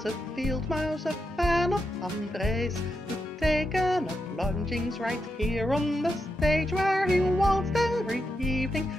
across a field mouse, a fan of André's, who's taken up lodgings right here on the stage where he waltzed every evening.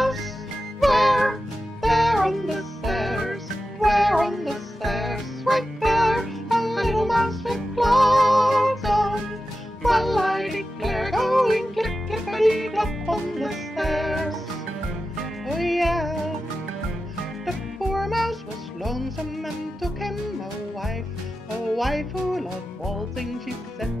lonesome and took him a wife, a wife who loved waltzing. She said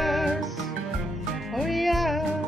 yes, oh yeah.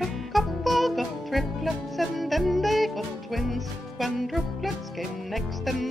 A couple got triplets and then they got twins. Quadruplets came next and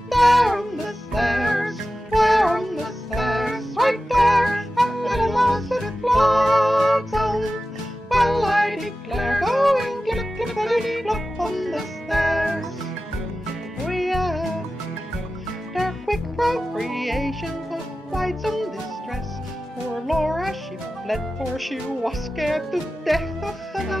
quick procreation caused quite some distress. Poor Laura, she fled for she was scared to death of the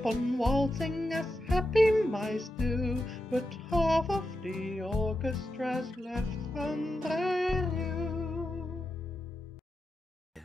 Upon waltzing as happy mice do, but half of the orchestra's left Andreu.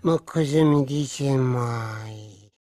Ma, cosa mi dice mai?